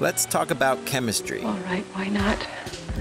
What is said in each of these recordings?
Let's talk about chemistry. All right, why not?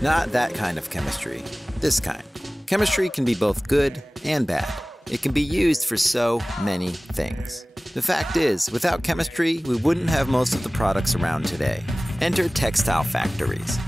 Not that kind of chemistry, this kind. Chemistry can be both good and bad. It can be used for so many things. The fact is, without chemistry, we wouldn't have most of the products around today. Enter textile factories.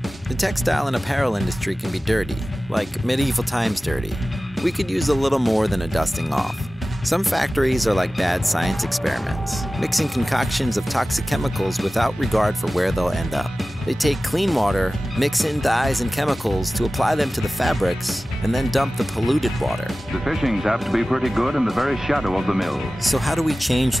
The textile and apparel industry can be dirty, like medieval times dirty. We could use a little more than a dusting off. Some factories are like bad science experiments, mixing concoctions of toxic chemicals without regard for where they'll end up. They take clean water, mix in dyes and chemicals to apply them to the fabrics, and then dump the polluted water. The fishings have to be pretty good in the very shadow of the mill. So, how do we change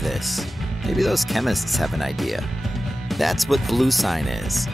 this? Maybe those chemists have an idea. That's what Bluesign is.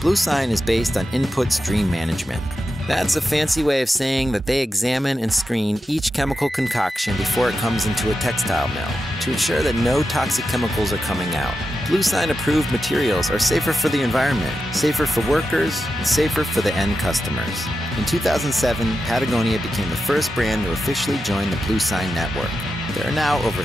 Bluesign is based on input stream management. That's a fancy way of saying that they examine and screen each chemical concoction before it comes into a textile mill to ensure that no toxic chemicals are coming out. Bluesign approved materials are safer for the environment, safer for workers, and safer for the end customers. In 2007, Patagonia became the first brand to officially join the Bluesign network. There are now over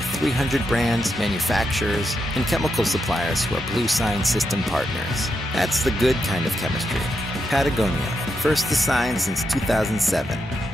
300 brands, manufacturers, and chemical suppliers who are Bluesign system partners. That's the good kind of chemistry. Patagonia, first to sign since 2007.